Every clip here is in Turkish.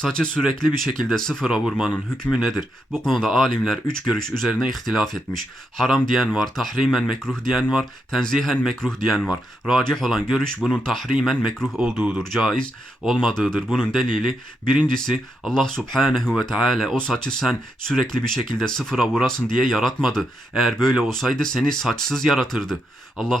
Saçı sürekli bir şekilde sıfıra vurmanın hükmü nedir? Bu konuda alimler üç görüş üzerine ihtilaf etmiş. Haram diyen var, tahrimen mekruh diyen var, tenzihen mekruh diyen var. Racih olan görüş bunun tahrimen mekruh olduğudur, caiz olmadığıdır. Bunun delili birincisi Allah subhanehu ve teala o saçı sen sürekli bir şekilde sıfıra vurasın diye yaratmadı. Eğer böyle olsaydı seni saçsız yaratırdı. Allah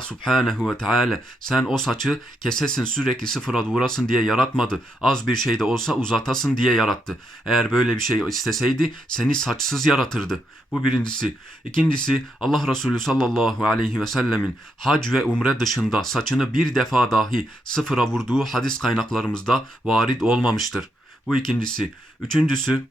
subhanehu ve teala sen o saçı kesesin sürekli sıfıra vurasın diye yaratmadı. Az bir şey de olsa uzatasın diye yarattı. Eğer böyle bir şey isteseydi seni saçsız yaratırdı. Bu birincisi. İkincisi Allah Resulü sallallahu aleyhi ve sellemin hac ve umre dışında saçını bir defa dahi sıfıra vurduğu hadis kaynaklarımızda varid olmamıştır. Bu ikincisi. Üçüncüsü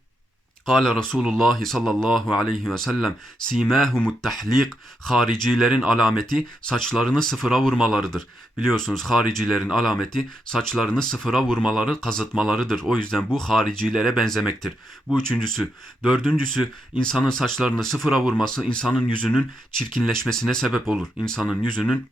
Kale Resulullah sallallahu aleyhi ve sellem simahumut tahlik haricilerin alameti saçlarını sıfıra vurmalarıdır. Biliyorsunuz haricilerin alameti saçlarını sıfıra vurmaları kazıtmalarıdır. O yüzden bu haricilere benzemektir. Bu üçüncüsü. Dördüncüsü insanın saçlarını sıfıra vurması insanın yüzünün çirkinleşmesine sebep olur. İnsanın yüzünün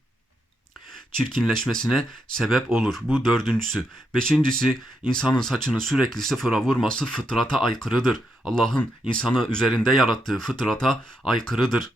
çirkinleşmesine sebep olur. Bu dördüncüsü. Beşincisi insanın saçını sürekli sıfıra vurması fıtrata aykırıdır. Allah'ın insanı üzerinde yarattığı fıtrata aykırıdır.